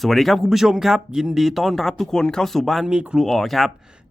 สวัสดีครับคุณผู้ชมครับ ยินดีต้อนรับทุกคนเข้าสู่บ้านมีดครูอ๋อครับ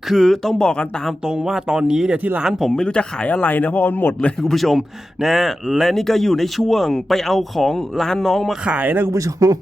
คือต้องบอกกันตามตรงว่าตอนนี้เนี่ยที่ร้านผมไม่รู้จะขายอะไรนะเพราะมันหมดเลยคุณผู้ชมนะและนี่ก็อยู่ในช่วงไปเอาของร้านน้องมาขายนะคุณผู้ชม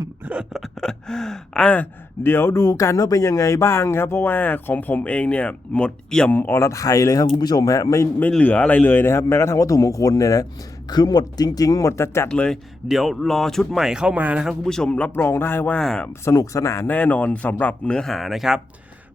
อะเดี๋ยวดูกันว่าเป็นยังไงบ้างครับ เพราะว่าของผมเองเนี่ยหมดเอี่ยมอรไทยเลยครับคุณผู้ชมฮะไม่ไม่เหลืออะไรเลยนะครับแม้กระทั่งวัตถุมงคลเนี่ยนะ คือหมดจริง ๆ หมดจัดๆเลย เดี๋ยวรอชุดใหม่เข้ามานะครับคุณผู้ชมรับรองได้ว่าสนุกสนานแน่นอนสำหรับเนื้อหานะครับ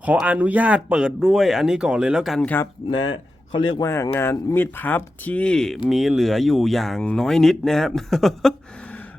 ขออนุญาตเปิดด้วยอันนี้ก่อนเลยแล้วกันครับนะเขาเรียกว่างานมีดพับที่มีเหลืออยู่อย่างน้อยนิดนะครับ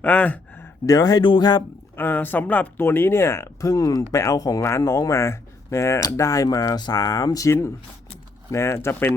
อะเดี๋ยวให้ดูครับสำหรับตัวนี้เนี่ยเพิ่งไปเอาของร้านน้องมานะฮะได้มา 3 ชิ้นนะจะเป็น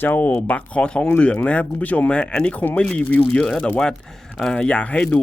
เจ้าบัคคอท้องเหลืองนะครับคุณผู้ชมฮะอันนี้คงไม่รีวิวเยอะนะแต่ว่าอยากให้ดู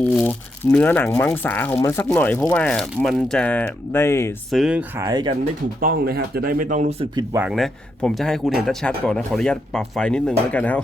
เนื้อหนังมังสาของมันสักหน่อย เพราะว่ามันจะได้ซื้อขายกันได้ถูกต้องนะครับ จะได้ไม่ต้องรู้สึกผิดหวังนะ ผมจะให้คุณเห็นชัดก่อนนะ ขออนุญาตปรับไฟนิดนึงแล้วกันนะครับ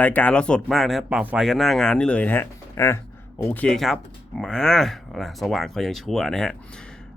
รายการเราสดมากนะครับปรับไฟกันหน้างานนี่เลยนะฮะอะโอเคครับ มาเอาล่ะสว่างเขายังชั่วนะฮะ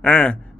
อ่า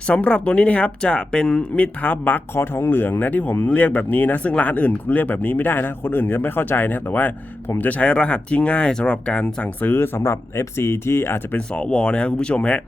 สำหรับตัวนี้นะครับจะเป็นมิดพับบัคคอทองเหลืองนะที่ผมเรียกแบบนี้นะ ซึ่งร้านอื่นคุณเรียกแบบนี้ไม่ได้นะ คนอื่นจะไม่เข้าใจนะครับแต่ว่าผมจะใช้รหัสที่ง่ายสำหรับการสั่งซื้อสำหรับ FC ที่อาจจะเป็นสวนะครับคุณผู้ชมฮะ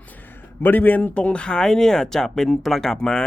บริเวณตรงท้ายเนี่ยจะเป็นประกับไม้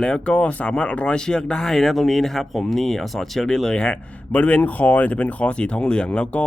แล้วก็สามารถร้อยเชือกได้นะตรงนี้นะครับ ผมนี่เอาสอดเชือกได้เลยฮะบริเวณคอจะเป็นคอสีทองเหลือง แล้วก็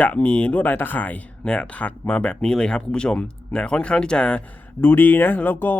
จะมีลวดลายตะข่ายเนี่ยถักมาแบบนี้เลยครับคุณผู้ชมนะค่อนข้างที่จะ ดูดีนะ แล้วก็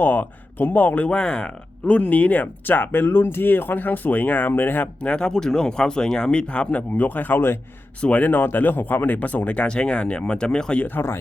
ผมบอกเลยว่ารุ่นนี้เนี่ยจะเป็นรุ่นที่ค่อนข้างสวยงามเลยนะครับนะถ้าพูดถึงเรื่องของความสวยงามมีดพับเนี่ยผมยกให้เขาเลย สวยแน่นอนแต่เรื่องของความอเนกประสงค์ในการใช้งานเนี่ยมันจะไม่ค่อยเยอะเท่าไหร่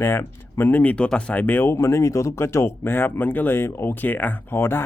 นะฮะมันไม่มีตัวตัดสายเบลต์มันไม่มีตัวทุบกระจกนะครับ มันก็เลยโอเคอะพอได้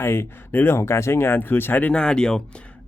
ในเรื่องของการใช้งานคือใช้ได้หน้าเดียว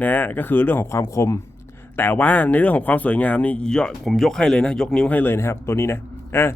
นะฮะก็คือเรื่องของความคม แต่ว่าในเรื่องของความสวยงามนี่ยอผมยกให้เลยนะ ยกนิ้วให้เลยนะครับตัวนี้นะอะ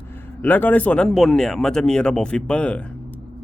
แล้วก็ในส่วนด้านบนเนี่ยมันจะมีระบบฟิปเปอร์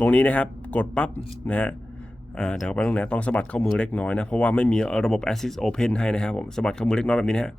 ตรงนี้นะครับกดปั๊บนะฮะเดี๋ยวไปตรงไหนต้องสะบัดข้อมือเล็กน้อยนะ เพราะว่าไม่มีระบบ Assist Open ให้นะครับผมสะบัดข้อมือเล็กน้อยแบบนี้นะฮะ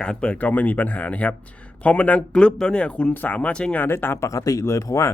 การเปิดก็ไม่มีปัญหานะครับ พอมันดังกลึบแล้วเนี่ยคุณสามารถใช้งานได้ตามปกติเลย เพราะว่า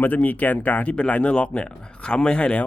มันจะมีแกนกลางที่เป็นไลเนอร์ล็อกเนี่ยค้ำไว้ให้แล้ว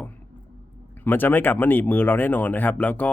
มันจะไม่กลับมาหนีบมือเราแน่นอนนะครับ แล้วก็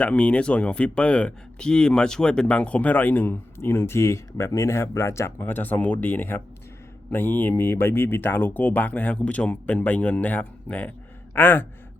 จะมีในส่วนของฟิปเปอร์ที่มาช่วยเป็นบางคมให้เราอีกหนึ่งอีกหนึ่งที แบบนี้นะครับเวลาจับมันก็จะสมูทดีนะครับ นี่มีใบมีดมีตาโลโก้บัคนะครับคุณผู้ชมเป็นใบเงินนะครับนะอะ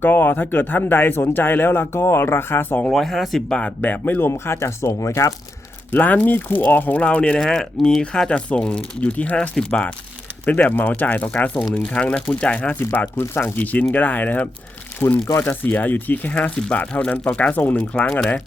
ก็ถ้าเกิดท่านใดสนใจแล้วล่ะก็ราคา 250 บาท แบบไม่รวมค่าจัดส่งนะครับ ร้านมีดครูออของเราเนี่ยนะฮะมีค่าจัดส่งอยู่ที่ 50 บาท เป็นแบบเหมาจ่ายต่อการส่งหนึ่งครั้งนะคุณจ่าย 50 บาท คุณสั่งกี่ชิ้นก็ได้นะครับ คุณก็จะเสียอยู่ที่แค่ 50 บาทเท่านั้นต่อการส่งหนึ่งครั้งอะนะ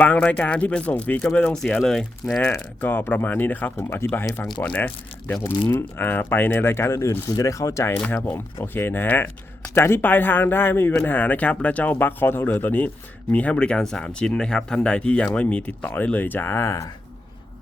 บางรายการที่เป็นส่งฟรีก็ไม่ต้องเสียเลยนะฮะก็ประมาณนี้นะครับผมอธิบายให้ฟังก่อนนะ เดี๋ยวผมไปในรายการอื่นๆ คุณจะได้เข้าใจนะครับผมโอเคนะฮะจากที่ปลายทางได้ไม่มีปัญหานะครับ และเจ้าบัคคอทองเหลืองตัวนี้มีให้บริการ 3 ชิ้นนะครับ ท่านใดที่ยังไม่มีติดต่อได้เลยจ้า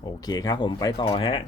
โอเคครับผมไปต่อฮะ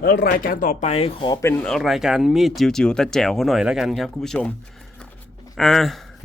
แล้วรายการต่อไปขอเป็นรายการมีดจิ๋วๆแต่แจ๋วเขาหน่อยแล้วกันครับคุณผู้ชม อะ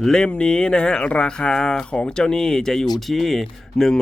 เล่มนี้นะฮะราคาของเจ้านี่จะอยู่ที่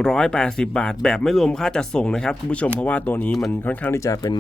180 บาท แบบไม่รวมค่าจัดส่งนะครับคุณผู้ชมเพราะว่าตัวนี้มันค่อนข้างที่จะเป็น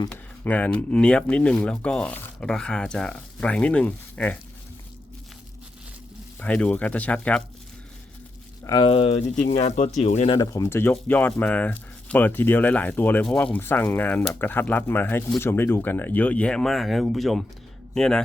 งานเนี้ยบนิดนึง แล้วก็ราคาจะแรงนิดนึงเอะให้ดูกันชัดครับเออจริงๆ งานตัวจิ๋วเนี่ยนะเดี๋ยวผมจะยกยอดมาเปิดทีเดียวหลาย ๆ ตัวเลยเพราะว่าผมสั่งงานแบบกระทัดรัดมาให้คุณผู้ชมได้ดูกันอะเยอะแยะมากนะคุณผู้ชมเนี่ยนะ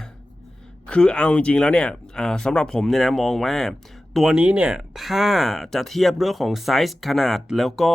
คือเอาจริงๆแล้วเนี่ยสำหรับผมเนี่ยนะมองว่าตัวนี้เนี่ยถ้าจะเทียบเรื่องของไซส์ขนาดแล้วก็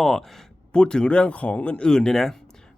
พูดถึงเรื่องของอื่นๆเนี่ยนะ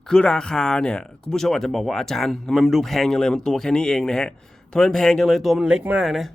คือราคาเนี่ยคุณผู้ชมอาจจะบอกว่าอาจารย์ทำไมมันดูแพงจังเลยมันตัวแค่นี้เองนะฮะทำไมแพงจังเลยตัวมันเล็กมากนะ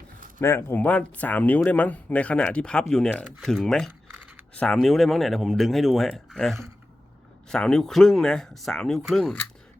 นะผมว่า 3 นิ้วได้มั้งในขณะที่พับอยู่เนี่ยถึงไหมสามนิ้วได้มั้งเนี่ยเดี๋ยวผมดึงให้ดูฮะอะสามนิ้วครึ่งนะสามนิ้วครึ่ง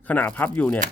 ขณะพับอยู่เนี่ย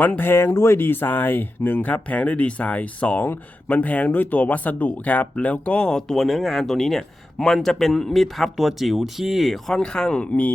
มันแพงด้วยดีไซน์หนึ่งครับแพงด้วยดีไซน์สองมันแพงด้วยตัววัสดุครับแล้วก็ตัวเนื้องานตัวนี้เนี่ยมันจะเป็นมีดพับตัวจิ๋วที่ค่อนข้างมี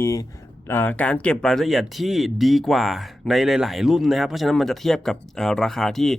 การเก็บรายละเอียดที่ดีกว่าในหลาย ๆ รุ่นนะครับ เพราะฉะนั้นมันจะเทียบกับราคาที่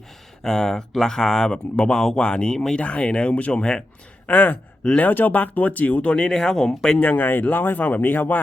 ราคาแบบเบา ๆ กว่านี้ไม่ได้นะคุณผู้ชมฮะอะ แล้วเจ้าบั๊กตัวจิ๋วตัวนี้นะครับผมเป็นยังไงเล่าให้ฟังแบบนี้ครับว่า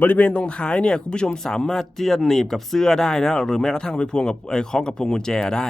บริเวณตรงท้ายเนี่ยคุณผู้ชมสามารถที่จะหนีบกับเสื้อได้นะหรือแม้กระทั่งไปพวงกับไอ้คล้องกับพวงกุญแจได้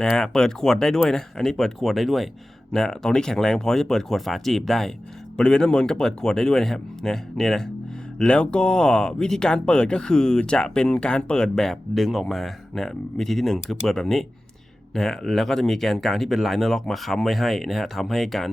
นะฮะเปิดขวดได้ด้วยนะอันนี้เปิดขวดได้ด้วยนะตรงนี้แข็งแรงพอที่จะเปิดขวดฝาจีบได้ บริเวณด้านบนก็เปิดขวดได้ด้วยนะครับนะเนี่ยนะแล้วก็วิธีการเปิดก็คือจะเป็นการเปิดแบบดึงออกมานะวิธีที่หนึ่งคือเปิดแบบนี้นะฮะแล้วก็จะมีแกนกลางที่เป็นไลเนอร์ล็อกมาค้ำไว้ให้นะฮะทำให้การ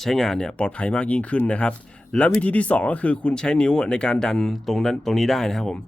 ใช้งานเนี่ยปลอดภัยมากยิ่งขึ้นนะครับ แล้ววิธีที่ 2 ก็คือคุณใช้นิ้วในการดันตรงนั้นตรงนี้ได้นะครับผม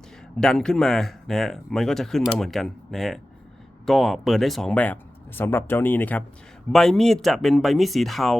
ดันขึ้นมานะฮะมันก็จะขึ้นมาเหมือนกันนะฮะก็เปิดได้ 2 แบบสำหรับเจ้านี้นะครับ ใบมีดจะเป็นใบมีดสีเทา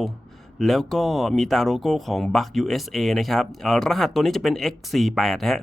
แล้วก็มีตาโลโก้ของ Bug USA นะครับรหัสตัวนี้จะเป็น X48 ฮะ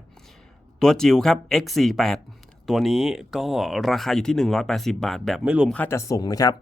ตัวจิ๋วครับ X48 ตัวนี้ก็ราคาอยู่ที่ 180 บาท แบบไม่รวมค่าจัดส่งนะครับ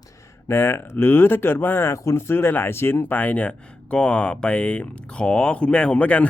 นะหรือถ้าเกิดว่าคุณซื้อหลาย ๆ ชิ้นไปเนี่ยก็ไปขอคุณแม่ผมแล้วกัน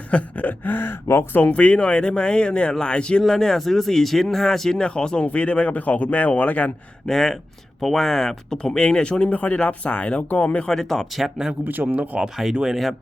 บอกส่งฟรีหน่อยได้ไหมเนี่ยหลายชิ้นแล้วเนี่ยซื้อ 4 ชิ้น 5 ชิ้นเนี่ยขอส่งฟรีได้ไหมก็ไปขอคุณแม่ผมเอาแล้วกันนะฮะเพราะว่าตัวผมเองเนี่ยช่วงนี้ไม่ค่อยได้รับสายแล้วก็ไม่ค่อยได้ตอบแชทนะครับคุณผู้ชมต้องขออภัยด้วยนะครับ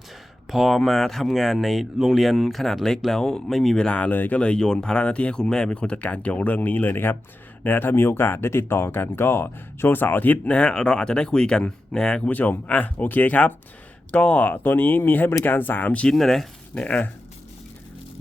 พอมาทำงานในโรงเรียนขนาดเล็กแล้วไม่มีเวลาเลยก็เลยโยนภาระหน้าที่ให้คุณแม่เป็นคนจัดการเกี่ยวกับเรื่องนี้เลยนะครับ นะฮะถ้ามีโอกาสได้ติดต่อกันก็ช่วงเสาร์อาทิตย์นะฮะเราอาจจะได้คุยกันนะฮะคุณผู้ชมอะโอเคครับ ก็ตัวนี้มีให้บริการ 3 ชิ้นนะนะเนี่ยอะ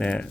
นะ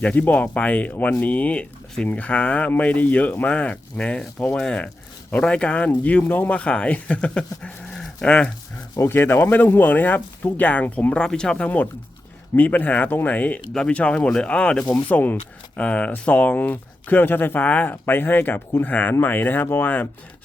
อย่างที่บอกไปวันนี้สินค้าไม่ได้เยอะมากนะเพราะว่ารายการยืมน้องมาขายอะโอเค แต่ว่าไม่ต้องห่วงนะครับ ทุกอย่างผมรับผิดชอบทั้งหมด มีปัญหาตรงไหนรับผิดชอบให้หมดเลยอ้อเดี๋ยวผมส่งอซอง เครื่องช็อตไฟฟ้าไปให้กับคุณหารใหม่นะครับ เพราะว่า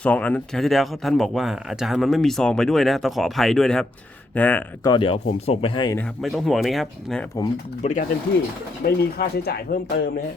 ซองอันนั้นครั้งที่แล้วท่านบอกว่าอาจารย์มันไม่มีซองไปด้วยนะต้องขออภัยด้วยนะครับนะฮะก็เดี๋ยวผมส่งไปให้นะครับ ไม่ต้องห่วงนะครับนะฮะผมบริการเต็มที่ไม่มีค่าใช้จ่ายเพิ่มเติมนะฮะ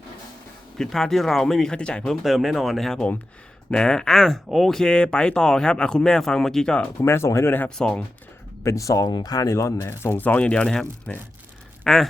ผิดพลาดที่เราไม่มีค่าใช้จ่ายเพิ่มเติมแน่นอนนะครับผมนะอะโอเค ไปต่อครับอะคุณแม่ฟังเมื่อกี้ก็คุณแม่ส่งให้ด้วยนะครับซองเป็นซองผ้าไนล่อนนะส่งซองอย่างเดียวนะครับนะอะ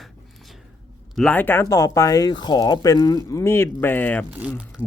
รายการต่อไปขอเป็นมีดแบบ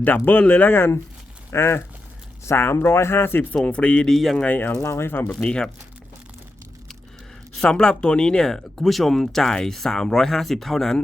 ดับเบิลเลยแล้วกัน อะ350ส่งฟรีดียังไง อะ เล่าให้ฟังแบบนี้ครับสำหรับตัวนี้เนี่ย คุณผู้ชมจ่าย 350 เท่านั้น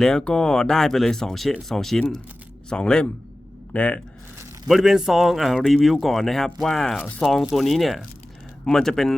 แล้วก็ได้ไปเลย2ชิ้น2ชิ้น 2 เล่มนะบริเวณซองอะรีวิวก่อนนะครับว่าซองตัวนี้เนี่ย มันจะเป็น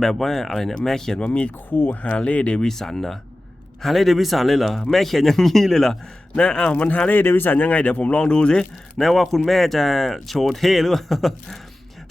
แบบว่าอะไรเนี่ย แม่เขียนว่ามีดคู่ฮาร์เลย์เดวิสันนะ ฮาร์เลย์เดวิสันเลยเหรอ แม่เขียนอย่างนี้เลยเหรอนะอ้าวมันฮาร์เลย์เดวิสันยังไง เดี๋ยวผมลองดูสินะว่าคุณแม่จะโชว์เท่หรือเปล่า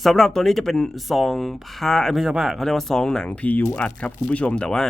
สำหรับตัวนี้จะเป็นซองผ้าอ้ยไม่ใช่ผ้าเขาเรียกว่าซองหนัง PU อัดครับคุณผู้ชม แต่ว่า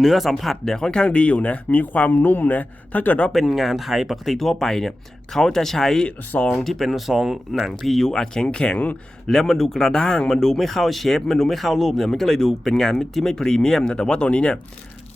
เนื้อสัมผัสเนี่ยค่อนข้างดีอยู่นะ มีความนุ่มนะ ถ้าเกิดว่าเป็นงานไทยปกติทั่วไปเนี่ยเขาจะใช้ซองที่เป็นซองหนัง PU อัดแข็งๆ แล้วมันดูกระด้าง มันดูไม่เข้าเชฟ มันดูไม่เข้ารูปเนี่ย มันก็เลยดูเป็นงานที่ไม่พรีเมียมนะ แต่ว่าตัวนี้เนี่ย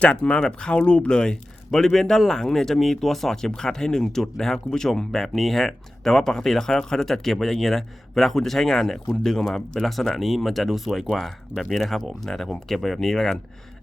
จัดมาแบบเข้ารูปเลย บริเวณด้านหลังเนี่ยจะมีตัวสอดเข็มขัดให้ 1 จุดนะครับคุณผู้ชมแบบนี้ฮะแต่ว่าปกติแล้วเขาเขาจะจัดเก็บไว้อย่างเงี้ยนะเวลาคุณจะใช้งานเนี่ยคุณดึงออกมาเป็นลักษณะนี้มันจะดูสวยกว่าแบบนี้นะครับผมนะแต่ผมเก็บไว้แบบนี้แล้วกัน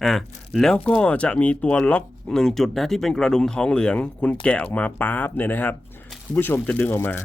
อะแล้วก็จะมีตัวล็อก 1 จุดนะที่เป็นกระดุมทองเหลือง คุณแกะออกมาปั๊บเนี่ยนะครับคุณผู้ชมจะดึงออกมา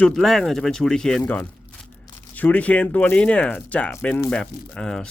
จุดแรกเนี่ยจะเป็นชูริเคนก่อน ชูริเคนตัวนี้เนี่ยจะเป็นแบบ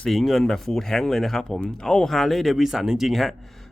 สีเงินแบบฟูลแทงเลยนะครับผมเอ้าฮาร์เลย์เดวิสันจริงๆฮะ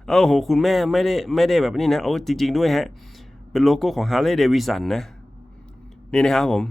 เอ้าโหคุณแม่ไม่ได้ไม่ได้แบบนี้นะโอ้จริง ๆด้วยฮะเป็นโลโก้ของฮาร์เลย์เดวิสันนะนี่นะครับผม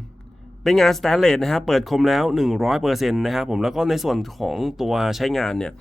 เป็นงานสแตนเลสนะครับเปิดคมแล้ว 100%นะครับผมแล้วก็ในส่วนของตัวใช้งานเนี่ย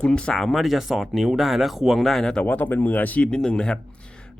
คุณสามารถที่จะสอดนิ้วได้และควงได้นะแต่ว่าต้องเป็นมืออาชีพนิดนึงนะครับ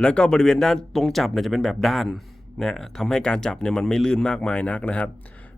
แล้วก็บริเวณด้านตรงจับเนี่ยจะเป็นแบบด้านนะทำให้การจับเนี่ยมันไม่ลื่นมากมายนักนะครับ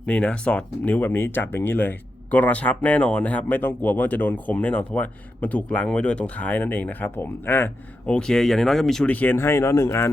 นี่นะสอดนิ้วแบบนี้จับอย่างนี้เลยกระชับแน่นอนนะครับ ไม่ต้องกลัวว่าจะโดนคมแน่นอนเพราะว่ามันถูกลังไว้ด้วยตรงท้ายนั่นเองนะครับผมอะโอเค อย่างน้อยก็มีชูริเคนให้เนาะหนึ่งอัน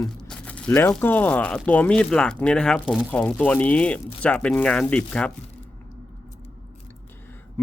แล้วก็ตัวมีดหลักเนี่ยนะครับ ผมของตัวนี้จะเป็นงานดิบครับ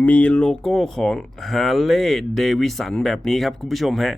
มีโลโก้ของ Harley Davidson แบบนี้ครับคุณผู้ชมฮะ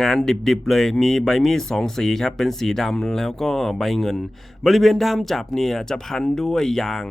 งานดิบๆเลยมีใบมีดสองสีครับ เป็นสีดำแล้วก็ใบเงิน บริเวณด้ามจับเนี่ยจะพันด้วยยาง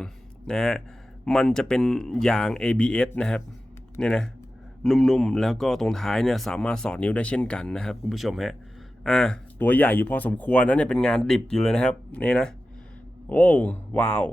นะฮะมันจะเป็นยาง ABS นะครับเนี่ยนะนุ่มๆ แล้วก็ตรงท้ายเนี่ยสามารถสอดนิ้วได้เช่นกันนะครับคุณผู้ชมฮะอะตัวใหญ่อยู่พอสมควรนะเนี่ยเป็นงานดิบอยู่เลยนะครับนี่นะโอ้ว้าว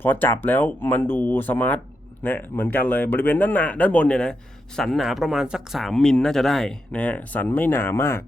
พอจับแล้วมันดูสมาร์ทนะเหมือนกันเลยบริเวณด้านหน้าด้านบนเนี่ยนะสันหนาประมาณสัก 3 มิลน่าจะได้นะฮะสันไม่หนามาก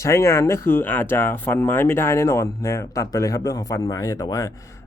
ใช้งานก็คืออาจจะฟันไม้ไม่ได้แน่นอนนะตัดไปเลยครับเรื่องของฟันไม้เนี่ยแต่ว่า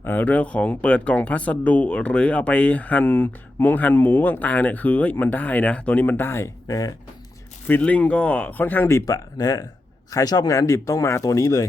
เเรื่องของเปิดกล่องพัสดุหรือเอาไปหั่นมงหั่นหมูต่างๆเนี่ยคือมันได้นะตัวนี้มันได้นะฮะฟิลลิ่งก็ค่อนข้างดิบอะนะฮะใครชอบงานดิบต้องมาตัวนี้เลย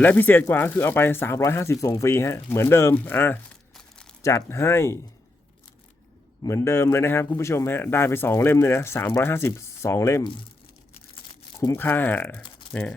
และพิเศษกว่าคือเอาไป 350 ส่งฟรีฮะเหมือนเดิมอะจัดให้เหมือนเดิมเลยนะครับคุณผู้ชมฮะได้ไป 2 เล่มเลยนะ350 2 เล่ม คุ้มค่าเนี่ย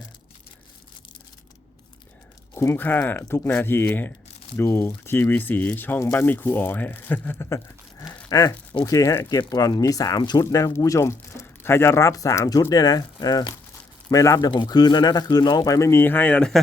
คุ้มค่าทุกนาทีฮะดูทีวีสีช่องบ้านมีครูอ๋อฮะอะโอเคฮะเก็บก่อนมี 3 ชุดนะครับคุณผู้ชม ใครจะรับ 3 ชุดเนี่ยนะเออไม่รับเดี๋ยวผมคืนแล้วนะ ถ้าคืนน้องไปไม่มีให้แล้วนะ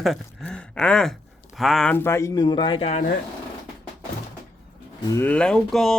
อะผ่านไปอีกหนึ่งรายการฮะแล้วก็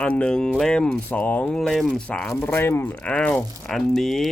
อันหนึ่งเล่มสองเล่มสามเล่มอ้าวอันนี้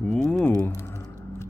อู้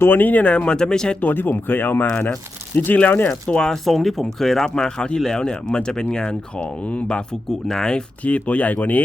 ตัวนี้เนี่ยนะมันจะไม่ใช่ตัวที่ผมเคยเอามานะจริงๆแล้วเนี่ยตัวทรงที่ผมเคยรับมาคราวที่แล้วเนี่ยมันจะเป็นงานของบาฟุกุไนฟ์ที่ตัวใหญ่กว่านี้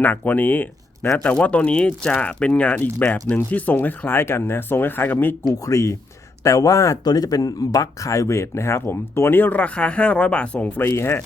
หนักกว่านี้นะแต่ว่าตัวนี้จะเป็นงานอีกแบบหนึ่งที่ทรงคล้ายๆกันนะทรงคล้ายๆกับมีดกูครี แต่ว่าตัวนี้จะเป็นบัคไคเวทนะครับผมตัวนี้ราคา 500 บาทส่งฟรีฮะ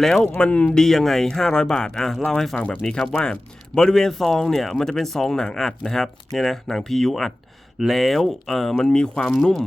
แล้วมันดียังไง 500 บาทอะเล่าให้ฟังแบบนี้ครับว่า บริเวณซองเนี่ยมันจะเป็นซองหนังอัดนะครับเนี่ยนะหนัง PU อัด แล้วเออมันมีความนุ่ม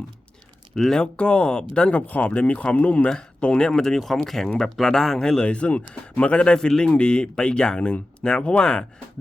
แล้วก็ด้านขอบขอบๆเนี่ยมีความนุ่มนะ ตรงเนี้ยมันจะมีความแข็งแบบกระด้างให้เลย ซึ่งมันก็จะได้ฟีลลิ่งดีไปอีกอย่างหนึ่งนะเพราะว่า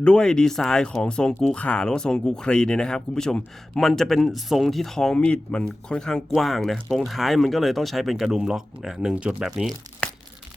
ด้วยดีไซน์ของทรงกูขาหรือว่าทรงกูครีเนี่ยนะครับคุณผู้ชมมันจะเป็นทรงที่ท้องมีดมันค่อนข้างกว้างนะตรงท้ายมันก็เลยต้องใช้เป็นกระดุมล็อกนะหนึ่งจุดแบบนี้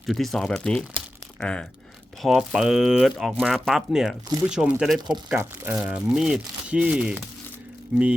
จุดที่ 2 แบบนี้อ่าพอเปิดออกมาปั๊บเนี่ยคุณผู้ชมจะได้พบกับมีดที่ มี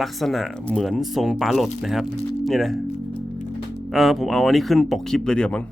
ลักษณะเหมือนทรงปลาหลดนะครับนี่นะเออผมเอาอันนี้ขึ้นปกคลิปเลยเดี๋ยวมั้ง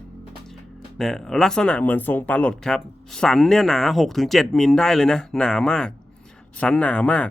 นี่ลักษณะเหมือนทรงปลาหลดครับ สันเนี่ยหนา 6-7 มิลได้เลยนะ หนามาก สันหนามาก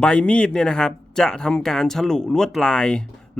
ใบมีดเนี่ยนะครับ จะทำการฉลุลวดลาย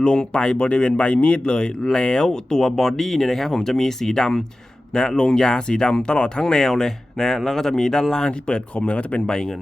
ลงไปบริเวณใบมีดเลย แล้วตัวบอดี้เนี่ยนะครับผมจะมีสีดำนะลงยาสีดำตลอดทั้งแนวเลยนะแล้วก็จะมีด้านล่างที่เปิดคมเลยก็จะเป็นใบเงิน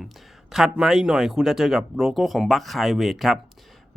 ถัดมาอีกหน่อยคุณจะเจอกับโลโก้ของบัคคเวทครับ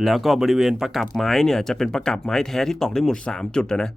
แล้วก็บริเวณประกับไม้เนี่ยจะเป็นประกับไม้แท้ที่ตอกได้หมด 3 จุดอะนะ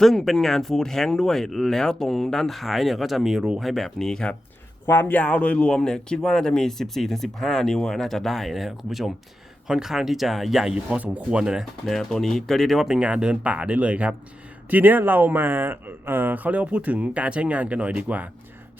ซึ่งเป็นงานฟูลแท้งด้วย แล้วตรงด้านท้ายเนี่ยก็จะมีรูให้แบบนี้ครับ ความยาวโดยรวมเนี่ยคิดว่าน่าจะมี 14-15 นิ้วน่าจะได้นะครับคุณผู้ชม ค่อนข้างที่จะใหญ่อยู่พอสมควรนะนะตัวนี้ก็เรียกได้ว่าเป็นงานเดินป่าได้เลยครับ ทีเนี้ยเรามาเเขาเรียกว่าพูดถึงการใช้งานกันหน่อยดีกว่า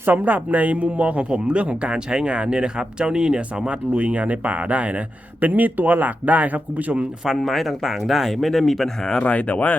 สำหรับในมุมมองของผมเรื่องของการใช้งานเนี่ยนะครับ เจ้านี่เนี่ยสามารถลุยงานในป่าได้นะ เป็นมีดตัวหลักได้ครับคุณผู้ชมฟันไม้ต่างๆ ได้ ไม่ได้มีปัญหาอะไร แต่ว่า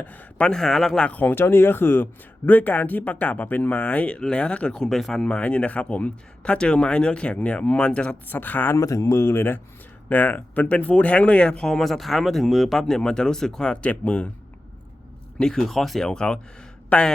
ปัญหาหลักๆ ของเจ้านี่ก็คือ ด้วยการที่ประกับเป็นไม้ แล้วถ้าเกิดคุณไปฟันไม้เนี่ยนะครับ ผมถ้าเจอไม้เนื้อแข็งเนี่ยมันจะสะท้านมาถึงมือเลยนะนะฮะเป็นเป็นฟูลแท้งด้วยไงพอมาสะท้านมาถึงมือปั๊บเนี่ยมันจะรู้สึกว่าเจ็บมือ นี่คือข้อเสียของเขา แต่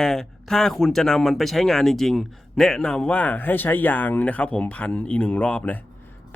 ถ้าคุณจะนำมันไปใช้งานจริง ๆ แนะนำว่าให้ใช้ยางนี่นะครับ ผมพันอีกหนึ่งรอบนะ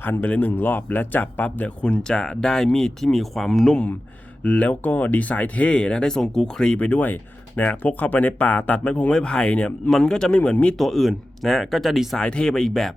พันไปเลยหนึ่งรอบ แล้วจับปั๊บเนี่ยคุณจะได้มีดที่มีความนุ่ม แล้วก็ดีไซน์เท่นะได้ทรงกูครีไปด้วยนะพกเข้าไปในป่าตัดไม้พงไม้ไผ่เนี่ยมันก็จะไม่เหมือนมีดตัวอื่นนะก็จะดีไซน์เท่ไปอีกแบบ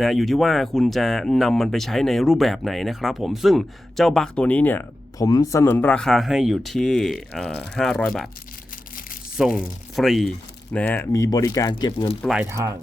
นะอยู่ที่ว่าคุณจะนำมันไปใช้ในรูปแบบไหนนะครับผมซึ่งเจ้าบัคตัวนี้เนี่ยผมสนนราคาให้อยู่ที่ 500 บาท ส่งฟรีนะฮะมีบริการเก็บเงินปลายทาง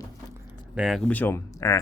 นะคุณผู้ชมอะ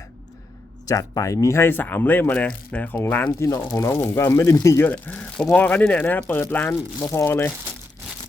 จัดไปมีให้ 3 เล่มมานะนะของร้านที่น้องของน้องผมก็ไม่ได้มีเยอะพอๆกันนี่เนี่ยนะฮะเปิดร้านพอๆกันเลย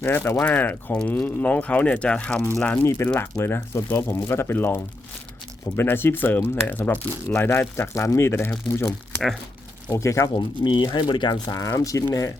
นะแต่ว่าของน้องเขาเนี่ยจะทำร้านมีเป็นหลักเลยนะ ส่วนตัวผมก็จะเป็นรอง ผมเป็นอาชีพเสริมนะสำหรับรายได้จากร้านมีดนะครับคุณผู้ชมอะโอเคครับผมมีให้บริการ 3 ชิ้นนะฮะ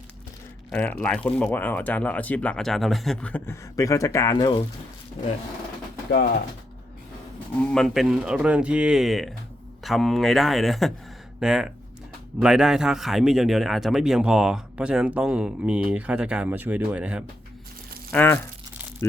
หลายคนบอกว่าเอาอาจารย์แล้วอาชีพหลักอาจารย์ทำอะไร เป็นข้าราชการนะครับผมก็มันเป็นเรื่องที่ทำไงได้นะนะรายได้ถ้าขายมีดอย่างเดียวเนี่ยอาจจะไม่เพียงพอ เพราะฉะนั้นต้องมีข้าราชการมาช่วยด้วยนะครับอะ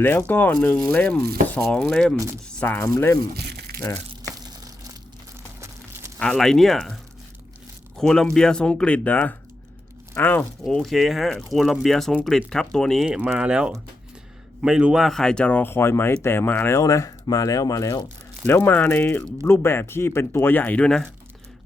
แล้วก็หนึ่งเล่มสองเล่มสามเล่มอะอะไรเนี่ยโคลัมเบียทรงกฤษนะ อ้าวโอเคฮะโคลัมเบียทรงกฤษครับตัวนี้มาแล้ว ไม่รู้ว่าใครจะรอคอยไหมแต่มาแล้วนะ มาแล้วมาแล้ว แล้วมาในรูปแบบที่เป็นตัวใหญ่ด้วยนะ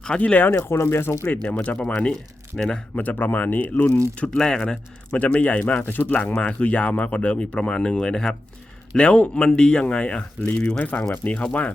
คราวที่แล้วเนี่ยโคลัมเบียสงกฤษเนี่ยมันจะประมาณนี้เนี่ยนะมันจะประมาณนี้รุ่นชุดแรกนะมันจะไม่ใหญ่มากแต่ชุดหลังมาคือยาวมากกว่าเดิมอีกประมาณหนึ่งเลยนะครับ แล้วมันดียังไงอะรีวิวให้ฟังแบบนี้ครับว่า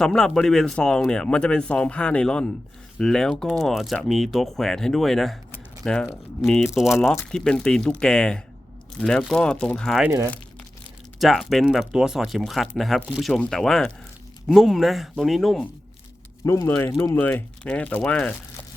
สำหรับบริเวณซองเนี่ยมันจะเป็นซองผ้าไนล่อน แล้วก็จะมีตัวแขวนให้ด้วยนะ นะมีตัวล็อกที่เป็นตีนตุ๊กแก แล้วก็ตรงท้ายเนี่ยนะจะเป็นแบบตัวสอดเข็มขัดนะครับ คุณผู้ชมแต่ว่านุ่มนะตรงนี้นุ่มนุ่มเลยนุ่มเลยนะแต่ว่า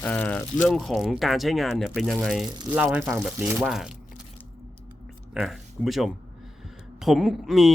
อ่าเรื่องของการใช้งานเนี่ยเป็นยังไงเล่าให้ฟังแบบนี้ว่าอะคุณผู้ชม ผมมี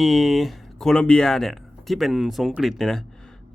โคลัมเบียเนี่ยที่เป็นทรงกฤษเนี่ยนะ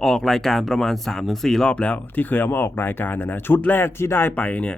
ออกรายการประมาณ 3-4 รอบแล้ว ที่เคยเอามาออกรายการนะนะชุดแรกที่ได้ไปเนี่ย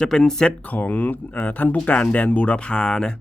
จะเป็นเซตของอท่านผู้การแดนบูรพานะ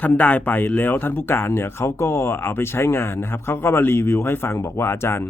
ท่านได้ไปแล้วท่านผู้การเนี่ยเขาก็เอาไปใช้งานนะครับเขาก็มารีวิวให้ฟังบอกว่าอาจารย์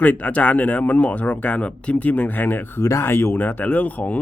กริดอาจารย์เนี่ยนะมันเหมาะสำหรับการแบบทิมทิมๆแทงๆเนี่ยคือได้อยู่นะแต่เรื่องของ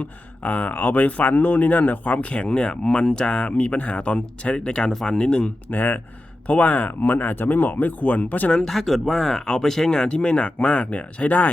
อเอาไปฟันนู่นนี่นั่นนะความแข็งเนี่ยมันจะมีปัญหาตอนใช้ในการฟันนิดนึงนะฮะเพราะว่ามันอาจจะไม่เหมาะไม่ควร เพราะฉะนั้นถ้าเกิดว่าเอาไปใช้งานที่ไม่หนักมากเนี่ยใช้ได้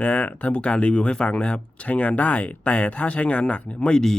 นะฮะท่านผู้การรีวิวให้ฟังนะครับ ใช้งานได้ แต่ถ้าใช้งานหนักเนี่ยไม่ดี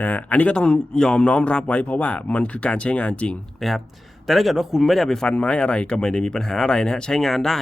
นะอันนี้ก็ต้องยอมน้อมรับไว้เพราะว่ามันคือการใช้งานจริงนะครับ แต่ถ้าเกิดว่าคุณไม่ได้ไปฟันไม้อะไรก็ไม่ได้มีปัญหาอะไรนะฮะใช้งานได้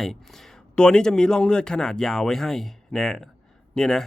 ตัวนี้จะมีร่องเลือดขนาดยาวไว้ให้นะเนี่ยนะ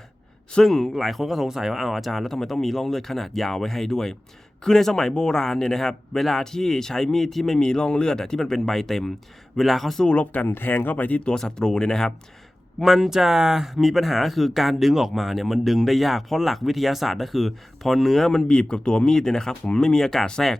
ซึ่งหลายคนก็สงสัยว่าเอ้าอาจารย์แล้วทำไมต้องมีร่องเลือดขนาดยาวไว้ให้ด้วย คือในสมัยโบราณเนี่ยนะครับ เวลาที่ใช้มีดที่ไม่มีร่องเลือดอะที่มันเป็นใบเต็ม เวลาเขาสู้รบกันแทงเข้าไปที่ตัวศัตรูเนี่ยนะครับ มันจะมีปัญหาคือการดึงออกมาเนี่ยมันดึงได้ยากเพราะหลักวิทยาศาสตร์ก็คือ พอเนื้อมันบีบกับตัวมีดเนี่ยนะครับ ผมไม่มีอากาศแทรก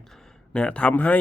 นะทำให้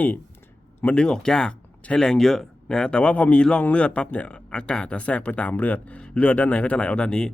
มันดึงออกยากใช้แรงเยอะนะแต่ว่าพอมีร่องเลือดปั๊บเนี่ยอากาศจะแทรกไปตามเลือด เลือดด้านในก็จะไหลออกด้านนี้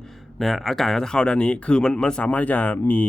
นะอากาศก็จะเข้าด้านนี้ คือมันมันสามารถที่จะมี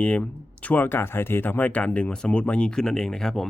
ช่วงอากาศถ่ายเททำให้การดึงมันสมูทมากยิ่งขึ้นนั่นเองนะครับผม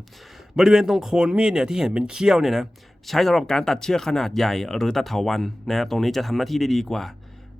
บริเวณตรงโคนมีดเนี่ยที่เห็นเป็นเขี้ยวเนี่ยนะ ใช้สำหรับการตัดเชือกขนาดใหญ่ หรือตัดเถาวันนะตรงนี้จะทำหน้าที่ได้ดีกว่า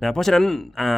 นะเพราะฉะนั้น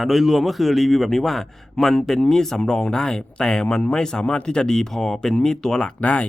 โดยรวมก็คือรีวิวแบบนี้ว่า มันเป็นมีดสำรองได้ แต่มันไม่สามารถที่จะดีพอเป็นมีดตัวหลักได้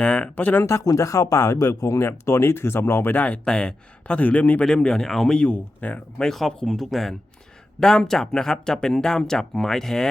นะเพราะฉะนั้นถ้าคุณจะเข้าป่าไปเบิกพงเนี่ยตัวนี้ถือสำรองไปได้ แต่ถ้าถือเล่มนี้ไปเล่มเดียวเนี่ยเอาไม่อยู่นะไม่ครอบคลุมทุกงาน ด้ามจับนะครับจะเป็นด้ามจับไม้แท้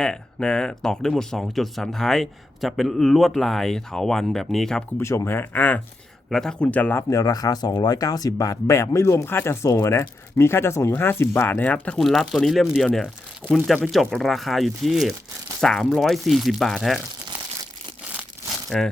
นะตอกได้หมด 2 จุดสันท้าย จะเป็นลวดลายเถาวันแบบนี้ครับคุณผู้ชมฮะอะ แล้วถ้าคุณจะรับเนี่ยราคา 290 บาท แบบไม่รวมค่าจัดส่งอะนะมีค่าจัดส่งอยู่ 50 บาทนะครับ ถ้าคุณรับตัวนี้เล่มเดียวเนี่ย คุณจะไปจบราคาอยู่ที่ 340 บาทฮะอ่า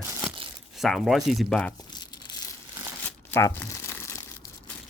340 บาท ปรับ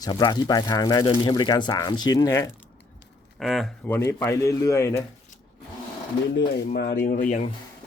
ชำระที่ปลายทางได้โดยมีให้บริการ 3 ชิ้นนะฮะอะวันนี้ไปเรื่อยๆนะ เรื่อยๆ มาเรียงเรียง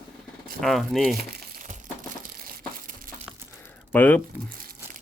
ๆอะนี่ ปึ๊บ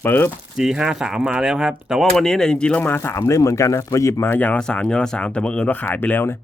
ปึ๊บ G53 มาแล้วครับ แต่ว่าวันนี้เนี่ยจริงๆแล้วมา 3 เล่มเหมือนกันนะไปหยิบมาอย่างละ3อย่างละ3แต่บังเอิญว่าขายไปแล้วนะ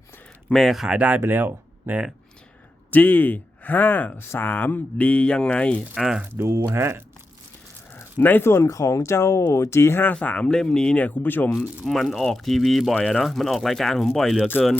แม่ขายได้ไปแล้วนะ G53 ดียังไง อะ ดูฮะ ในส่วนของเจ้า G53 เล่มนี้เนี่ยคุณผู้ชมมันออกทีวีบ่อยอะเนาะมันออกรายการผมบ่อยเหลือเกิน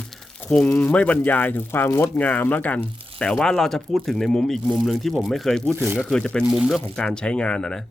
คงไม่บรรยายถึงความงดงามแล้วกัน แต่ว่าเราจะพูดถึงในมุมอีกมุมหนึ่งที่ผมไม่เคยพูดถึงก็คือจะเป็นมุมเรื่องของการใช้งานอะนะ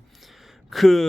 คือ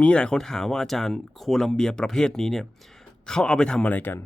มีหลายคนถามว่าอาจารย์โคลัมเบียประเภทนี้เนี่ยเขาเอาไปทำอะไรกัน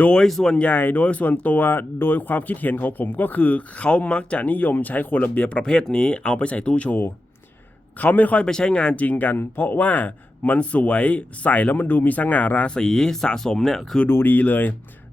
โดยส่วนใหญ่โดยส่วนตัวโดยความคิดเห็นของผมก็คือเขามักจะนิยมใช้โคลัมเบียประเภทนี้เอาไปใส่ตู้โชว์เขาไม่ค่อยไปใช้งานจริงกัน เพราะว่ามันสวยใส่แล้วมันดูมีสง่าราศีสะสมเนี่ยคือดูดีเลย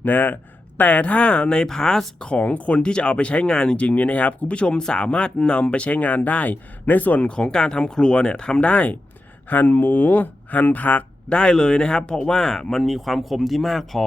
นะ แต่ถ้าในพาสของคนที่จะเอาไปใช้งานจริงๆเนี่ยนะครับคุณผู้ชมสามารถนำไปใช้งานได้ ในส่วนของการทำครัวเนี่ยทำได้ หั่นหมู หั่นผักได้เลยนะครับ เพราะว่ามันมีความคมที่มากพอ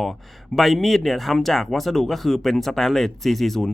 ใบมีดเนี่ยทำจากวัสดุก็คือเป็นสแตนเลส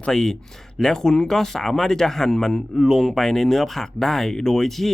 4404และคุณก็สามารถที่จะหั่นมันลงไปในเนื้อผักได้ โดยที่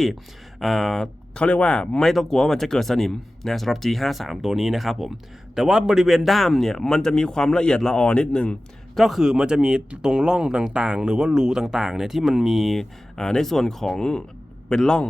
เขาเรียกว่าไม่ต้องกลัวว่ามันจะเกิดสนิมนะสำหรับ G53 ตัวนี้นะครับผม แต่ว่าบริเวณด้ามเนี่ยมันจะมีความละเอียดละออนิดนึง ก็คือมันจะมีตรงร่องต่างๆ หรือว่ารูต่างๆเนี่ยที่มันมีในส่วนของเป็นร่อง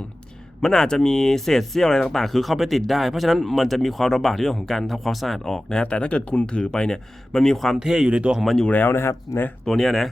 มันอาจจะมีเศษเสี้ยวอะไรต่างๆ คือเข้าไปติดได้ เพราะฉะนั้นมันจะมีความลำบากเรื่องของการทำความสะอาดออกนะฮะแต่ถ้าเกิดคุณถือไปเนี่ยมันมีความเท่อยู่ในตัวของมันอยู่แล้วนะครับนะตัวเนี้ยนะ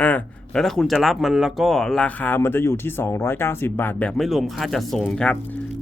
อ่า แล้วถ้าคุณจะรับมันแล้วก็ราคามันจะอยู่ที่ 290 บาท แบบไม่รวมค่าจัดส่งครับ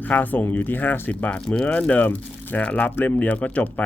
ค่าส่งอยู่ที่ 50 บาทเหมือนเดิมนะรับเล่มเดียวก็จบไป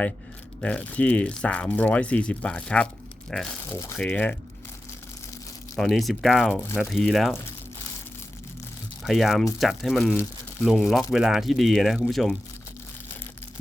นะที่ 340 บาทครับอะโอเคฮะตอนนี้ 19 นาทีแล้ว พยายามจัดให้มันลงล็อกเวลาที่ดีนะคุณผู้ชม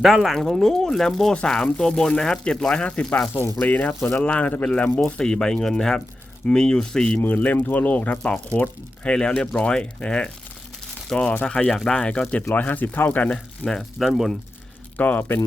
ด้านหลังตรงนู้นแลมโบ้3ตัวบนนะครับ 750 บาทส่งฟรีนะครับ ส่วนด้านล่างจะเป็นแลมโบ้4ใบเงินนะครับ มีอยู่ 40,000 เล่มทั่วโลกครับต่อโค้ดให้แล้วเรียบร้อยนะฮะก็ถ้าใครอยากได้ก็ 750 เท่ากันนะนะด้านบนก็เป็น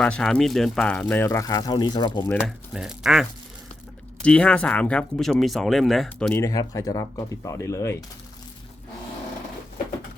ราชามีดเดินป่าในราคาเท่านี้สำหรับผมเลยนะนะฮะอะ G53 ครับ คุณผู้ชมมี 2 เล่มนะ ตัวนี้นะครับ ใครจะรับก็ติดต่อได้เลย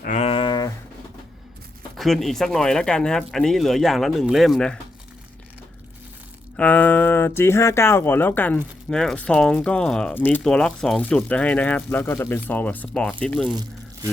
อ่าคืนอีกสักหน่อยแล้วกันนะครับ อันนี้เหลืออย่างละหนึ่งเล่มนะ G59 ก่อนแล้วกันนะซองก็มีตัวล็อก 2 จุดให้นะครับ แล้วก็จะเป็นซองแบบสปอร์ตนิดนึง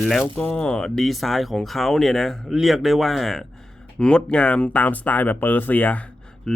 แล้วก็ดีไซน์ของเขาเนี่ยนะ เรียกได้ว่างดงามตามสไตล์แบบเปอร์เซีย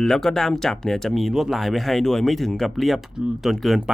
แล้วก็ด้ามจับเนี่ยจะมีลวดลายไว้ให้ด้วย ไม่ถึงกับเรียบจนเกินไป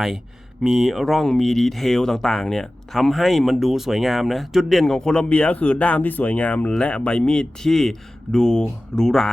มีร่องมีดีเทลต่างๆ เนี่ยทำให้มันดูสวยงามนะ จุดเด่นของโคลัมเบียก็คือด้ามที่สวยงาม และใบมีดที่ดูหรูหรา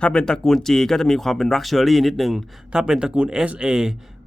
ถ้าเป็นตระกูล G ก็จะมีความเป็นรักเชอรี่นิดนึง ถ้าเป็นตระกูล SA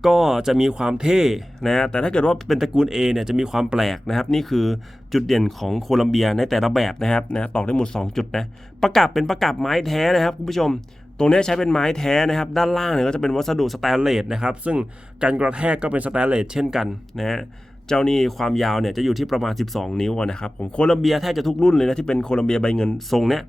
ก็จะมีความเท่นะฮะแต่ถ้าเกิดว่าเป็นตระกูล A เนี่ยจะมีความแปลกนะครับ นี่คือจุดเด่นของโคลัมเบียในแต่ละแบบนะครับนะตอกได้หมด 2 จุดนะประกับเป็นประกับไม้แท้นะครับคุณผู้ชม ตรงนี้ใช้เป็นไม้แท้นะครับ ด้านล่างเนี่ยก็จะเป็นวัสดุสแตนเลสนะครับ ซึ่งการกระแทกก็เป็นสแตนเลสเช่นกันนะฮะเจ้านี่ความยาวเนี่ยจะอยู่ที่ประมาณ 12 นิ้วอะนะครับของโคลัมเบียแทบจะทุกรุ่นเลยนะที่เป็นโคลัมเบียใบเงินทรงเนี้ย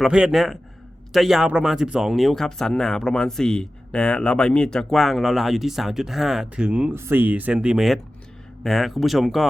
ประเภทเนี้ย จะยาวประมาณ 12 นิ้วครับ สันหนาประมาณ4นะฮะแล้วใบมีดจะกว้างราวๆอยู่ที่ 3.5 ถึง 4 เซนติเมตรนะฮะคุณผู้ชมก็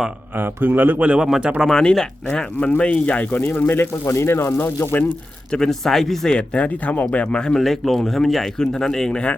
พึงระลึกไว้เลยว่ามันจะประมาณนี้แหละนะฮะมันไม่ใหญ่กว่านี้มันไม่เล็กไปกว่านี้แน่นอนเนาะยกเว้นจะเป็นไซส์พิเศษนะฮะที่ทำออกแบบมาให้มันเล็กลงหรือให้มันใหญ่ขึ้นเท่านั้นเองนะฮะ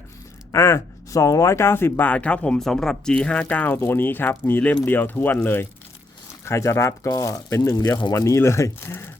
อะ290 บาทครับผมสำหรับ G59 ตัวนี้ครับ มีเล่มเดียวท้วนเลย ใครจะรับก็เป็นหนึ่งเดียวของวันนี้เลย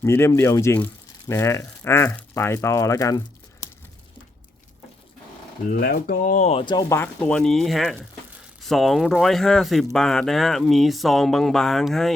มีเล่มเดียวจริง นะฮะ อะ ไปต่อแล้วกัน แล้วก็เจ้าบัคตัวนี้ฮะ 250 บาทนะฮะ มีซองบางๆให้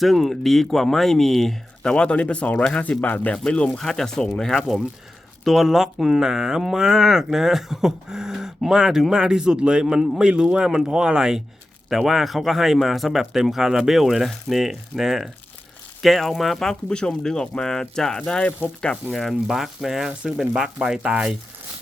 ซึ่งดีกว่าไม่มี แต่ว่าตอนนี้เป็น 250 บาทแบบไม่รวมค่าจัดส่งนะครับผม ตัวล็อกหนามากนะ มากถึงมากที่สุดเลย มันไม่รู้ว่ามันเพราะอะไร แต่ว่าเขาก็ให้มาซะแบบเต็มคาราเบลเลยนะ นี่นะฮะ แกะออกมาปั๊บคุณผู้ชมดึงออกมาจะได้พบกับงานบัคนะฮะซึ่งเป็นบัคใบตาย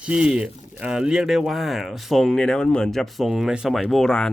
ที่เอ่อเรียกได้ว่าทรงเนี่ยนะมันเหมือนกับทรงในสมัยโบราณ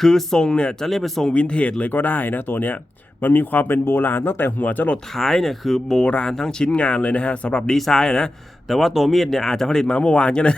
คือทรงเนี่ยจะเรียกเป็นทรงวินเทจเลยก็ได้นะตัวเนี้ย มันมีความเป็นโบราณตั้งแต่หัวจรดท้ายเนี่ยคือโบราณทั้งชิ้นงานเลยนะฮะสำหรับดีไซน์นะแต่ว่าตัวมีดเนี่ยอาจจะผลิตมาเมื่อวานก็ได้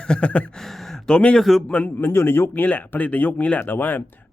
ตัวมีดก็คือมันมันอยู่ในยุคนี้แหละผลิตในยุคนี้แหละ แต่ว่า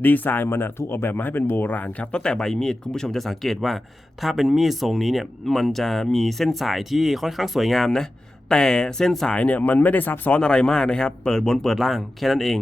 ดีไซน์มันอะถูกออกแบบมาให้เป็นโบราณครับตั้งแต่ใบมีดคุณผู้ชมจะสังเกตว่า ถ้าเป็นมีดทรงนี้เนี่ยมันจะมีเส้นสายที่ค่อนข้างสวยงามนะแต่เส้นสายเนี่ยมันไม่ได้ซับซ้อนอะไรมากนะครับ เปิดบนเปิดล่างแค่นั้นเอง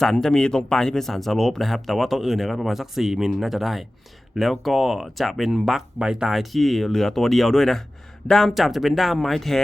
สันจะมีตรงปลายที่เป็นสันสโลปนะครับ แต่ว่าตรงอื่นเนี่ยก็ประมาณสัก 4 มิลน่าจะได้ แล้วก็จะเป็นบั๊กใบตายที่เหลือตัวเดียวด้วยนะ ด้ามจับจะเป็นด้ามไม้แท้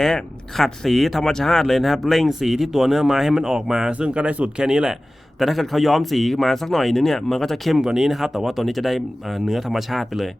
ขัดสีธรรมชาติเลยนะครับ เร่งสีที่ตัวเนื้อไม้ให้มันออกมา ซึ่งก็ได้สุดแค่นี้แหละ แต่ถ้าเกิดเขาย้อมสีมาสักหน่อยนึงเนี่ย มันก็จะเข้มกว่านี้นะครับ แต่ว่าตัวนี้จะได้เนื้อธรรมชาติไปเลย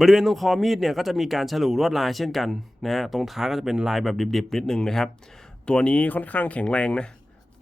บริเวณตรงคอมีดเนี่ยก็จะมีการฉลุลวดลายเช่นกันนะฮะตรงท้ายก็จะเป็นลายแบบดิบๆนิดนึงนะครับ ตัวนี้ค่อนข้างแข็งแรงนะ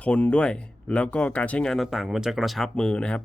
ทนด้วย แล้วก็การใช้งานต่างๆ มันจะกระชับมือนะครับ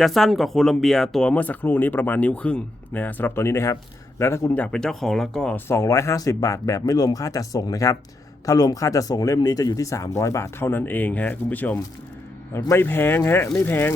จะสั้นกว่าโคลัมเบียตัวเมื่อสักครู่นี้ประมาณนิ้วครึ่งนะสำหรับตัวนี้นะครับ แล้วถ้าคุณอยากเป็นเจ้าของแล้วก็ 250 บาท แบบไม่รวมค่าจัดส่งนะครับ ถ้ารวมค่าจัดส่งเล่มนี้จะอยู่ที่ 300 บาทเท่านั้นเองฮะคุณผู้ชม ไม่แพงฮะไม่แพง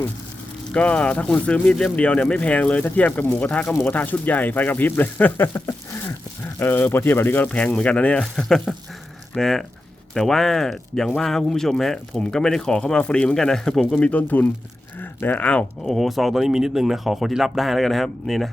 ก็ถ้าคุณซื้อมีดเล่มเดียวเนี่ยไม่แพงเลยถ้าเทียบกับหมูกระทะกับหมูกระทะชุดใหญ่ไฟกระพริบเลยเออพอเทียบแบบนี้ก็แพงเหมือนกันนะเนี่ยนะฮะแต่ว่าอย่างว่าครับคุณผู้ชมฮะผมก็ไม่ได้ขอเข้ามาฟรีเหมือนกันนะผมก็มีต้นทุน นะอ้าวโอ้โหซองตัวนี้มีนิดนึงนะขอคนที่รับได้แล้วกันนะครับนี่นะ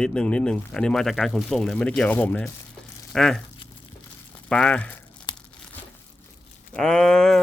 นิดนึงนิดนึงอันนี้มาจากการขนส่งนะไม่ได้เกี่ยวกับผมนะอะไปเอ่อ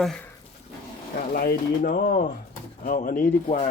อะไรดีเนาะเอาอันนี้ดีกว่า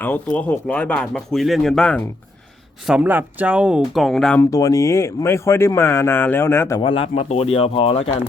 เอาตัว600บาทมาคุยเล่นกันบ้างสำหรับเจ้ากล่องดำตัวนี้ไม่ค่อยได้มานานแล้วนะ แต่ว่ารับมาตัวเดียวพอแล้วกัน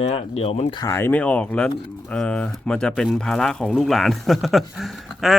นะเดี๋ยวมันขายไม่ออกแล้วเออมันจะเป็นภาระของลูกหลาน อะ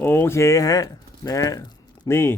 โอเคฮะนะนี่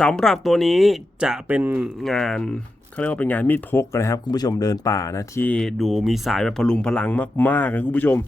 สำหรับตัวนี้จะเป็นงานเขาเรียกว่าเป็นงานมีดพกนะครับ คุณผู้ชมเดินป่านะที่ดูมีสายแบบพลุงพลังมากๆนะคุณผู้ชม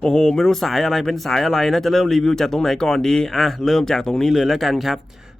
โอ้โหไม่รู้สายอะไรเป็นสายอะไรนะจะเริ่มรีวิวจากตรงไหนก่อนดีอะเริ่มจากตรงนี้เลยแล้วกันครับ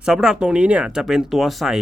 สำหรับตรงนี้เนี่ยจะเป็นตัวใส่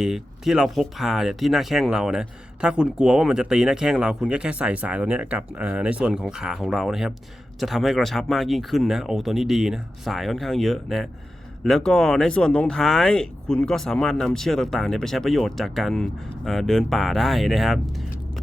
ที่เราพกพาเนี่ยที่หน้าแข้งเรานะ ถ้าคุณกลัวว่ามันจะตีหน้าแข้งเราคุณก็แค่ใส่สายตัวนี้กับในส่วนของขาของเรานะครับ จะทำให้กระชับมากยิ่งขึ้นนะโอ้ตัวนี้ดีนะสายค่อนข้างเยอะนะแล้วก็ในส่วนตรงท้ายคุณก็สามารถนำเชือกต่างๆเนี่ยไปใช้ประโยชน์จากการเอ่อเดินป่าได้นะครับ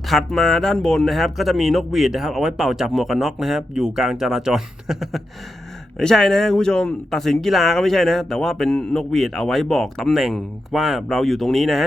ถัดมาด้านบนนะครับ ก็จะมีนกหวีดนะครับ เอาไว้เป่าจับหมวกกันน็อกนะครับ อยู่กลางจราจรไม่ใช่นะคุณผู้ชมตัดสินกีฬาก็ไม่ใช่นะ แต่ว่าเป็นนกหวีดเอาไว้บอกตำแหน่งว่าเราอยู่ตรงนี้นะ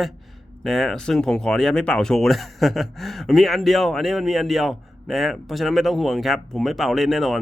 นะฮะซึ่งผมขออนุญาตไม่เป่าโชว์นะมันมีอันเดียว อันนี้มันมีอันเดียวนะฮะเพราะฉะนั้นไม่ต้องห่วงครับ ผมไม่เป่าเล่นแน่นอน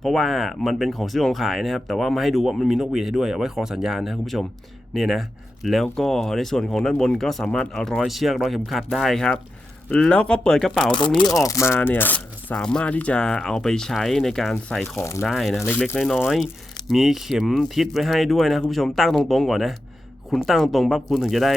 เพราะว่ามันเป็นของซื้อของขายนะครับ แต่ว่ามาให้ดูว่ามันมีนกหวีดให้ด้วยเอาไว้ขอสัญญาณนะคุณผู้ชมนี่นะแล้วก็ในส่วนของด้านบนก็สามารถเอาร้อยเชือกร้อยเข็มขัดได้ครับ แล้วก็เปิดกระเป๋าตรงนี้ออกมาเนี่ยสามารถที่จะเอาไปใช้ในการใส่ของได้นะเล็กๆ น้อยๆ มีเข็มทิศไว้ให้ด้วยนะคุณผู้ชมตั้งตรงๆก่อนนะ คุณตั้งตรงๆปั๊บคุณถึงจะได้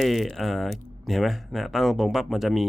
เห็นไหมนะตั้งตรงๆปั๊บมันจะมี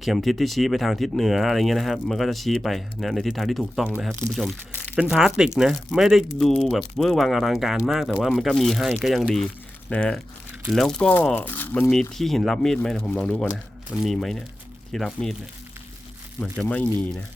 เข็มทิศที่ชี้ไปทางทิศเหนืออะไรเงี้ยนะครับ มันก็จะชี้ไปนะในทิศทางที่ถูกต้องนะครับคุณผู้ชม เป็นพลาสติกนะไม่ได้ดูแบบเวอร์วังอลังการมาก แต่ว่ามันก็มีให้ก็ยังดีนะฮะแล้วก็มันมีที่หินรับมีดไหมเดี๋ยวผมลองดูก่อนนะมันมีไหมเนี่ยที่รับมีดเนี่ยเหมือนจะไม่มีนะ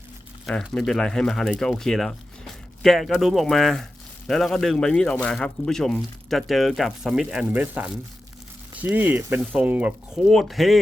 อะไม่เป็นไรให้มาขนาดนี้ก็โอเคแล้ว แกะกระดุมออกมา แล้วเราก็ดึงใบมีดออกมาครับ คุณผู้ชมจะเจอกับสมิธแอนด์เวสสัน ที่เป็นทรงแบบโคตรเท่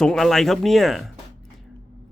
ทรงอะไรครับเนี่ย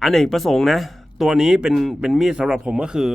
อันเอกประสงค์นะ ตัวนี้เป็นเป็นมีดสำหรับผมก็คือ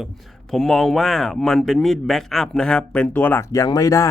ผมมองว่ามันเป็นมีดแบ็กอัพนะครับ เป็นตัวหลักยังไม่ได้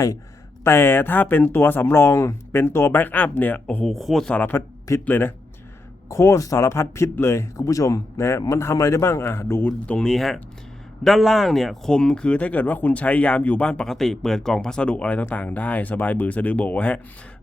แต่ถ้าเป็นตัวสำรองเป็นตัวแบ็กอัพเนี่ยโอ้โหโคตรสารพัดพิษเลยนะโคตรสารพัดพิษเลยคุณผู้ชมนะมันทำอะไรได้บ้างอะดูตรงนี้ฮะ ด้านล่างเนี่ยคมคือถ้าเกิดว่าคุณใช้ยามอยู่บ้านปกติ เปิดกล่องพัสดุอะไรต่างๆ ได้สบายบือสะดือโบฮะ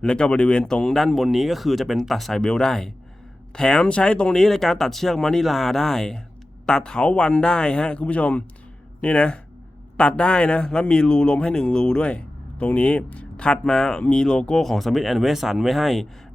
แล้วก็บริเวณตรงด้านบนนี้ก็คือจะเป็นตัดสายเบลได้ แถมใช้ตรงนี้ในการตัดเชือกมานิลาได้ ตัดเถาวันได้ฮะคุณผู้ชมนี่นะ ตัดได้นะ แล้วมีรูลมให้หนึ่งรูด้วย ตรงนี้ถัดมามีโลโก้ของ Smith w e s s o n ไว้ให้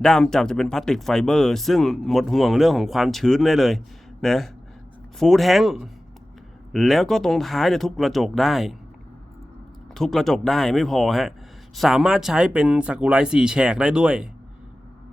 ด้ามจับจะเป็นพลาสติกไฟเบอร์ ซึ่งหมดห่วงเรื่องของความชื้นได้เลยนะฟูแทง แล้วก็ตรงท้ายเนี่ยทุบกระจกได้ ทุบกระจกได้ไม่พอฮะ สามารถใช้เป็นสกุไลสี่แฉกได้ด้วย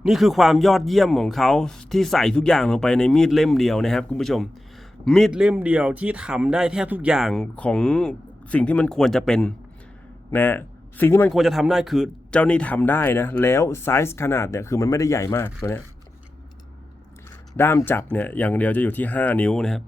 นี่คือความยอดเยี่ยมของเขาที่ใส่ทุกอย่างลงไปในมีดเล่มเดียวนะครับคุณผู้ชม มีดเล่มเดียวที่ทำได้แทบทุกอย่างของสิ่งที่มันควรจะเป็นนะสิ่งที่มันควรจะทำได้คือเจ้านี่ทำได้นะ แล้วไซส์ขนาดเนี่ยคือมันไม่ได้ใหญ่มากตัวเนี้ยด้ามจับเนี่ยอย่างเดียวจะอยู่ที่ 5 นิ้วนะครับ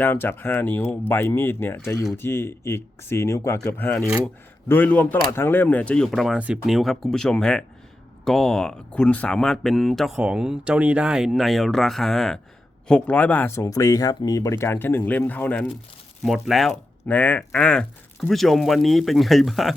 ด้ามจับ 5 นิ้ว ใบมีดเนี่ยจะอยู่ที่อีก 4 นิ้วกว่าเกือบ 5 นิ้ว โดยรวมตลอดทั้งเล่มเนี่ยจะอยู่ประมาณ 10 นิ้วครับคุณผู้ชมฮะก็คุณสามารถเป็นเจ้าของเจ้านี้ได้ในราคา 600 บาทส่งฟรีครับ มีบริการแค่หนึ่งเล่มเท่านั้น หมดแล้วนะอะคุณผู้ชมวันนี้เป็นไงบ้าง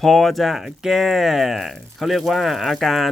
พอจะแก้เขาเรียกว่าอาการ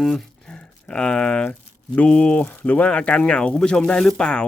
ดูหรือว่าอาการเหงาคุณผู้ชมได้หรือเปล่า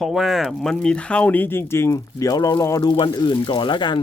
เพราะว่ามันมีเท่านี้จริง ๆ เดี๋ยวเรารอดูวันอื่นก่อนแล้วกัน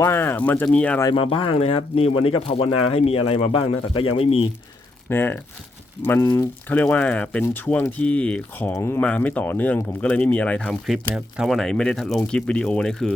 ว่ามันจะมีอะไรมาบ้างนะครับ นี่วันนี้ก็ภาวนาให้มีอะไรมาบ้างนะแต่ก็ยังไม่มีนะฮะมันเขาเรียกว่าเป็นช่วงที่ของมาไม่ต่อเนื่อง ผมก็เลยไม่มีอะไรทำคลิปนะครับถ้าวันไหนไม่ได้ลงคลิปวิดีโอนี่คือ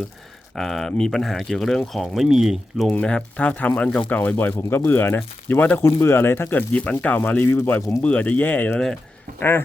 อมีปัญหาเกี่ยวกับเรื่องของไม่มีลงนะครับ ถ้าทำอันเก่าๆบ่อยๆผมก็เบื่อนะอย่าว่าถ้าคุณเบื่อเลย ถ้าเกิดหยิบอันเก่ามารีวิวบ่อยๆผมเบื่อจะแย่อยู่แล้วนี่ยอะ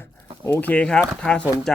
โอเคครับ ถ้าสนใจ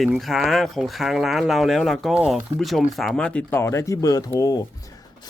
สินค้าของทางร้านเราแล้วแล่ะก็คุณผู้ชมสามารถติดต่อได้ที่เบอร์โทร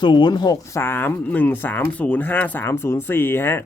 0631305304 ฮะ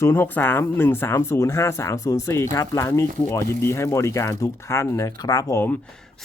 0631305304 ครับ ร้านมีครูอ๋อยินดีให้บริการทุกท่านนะครับผม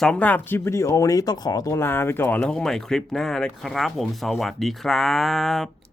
สำหรับคลิปวิดีโอนี้ต้องขอตัวลาไปก่อนแล้วพบกันใหม่คลิปหน้านะครับผมสวัสดีครับ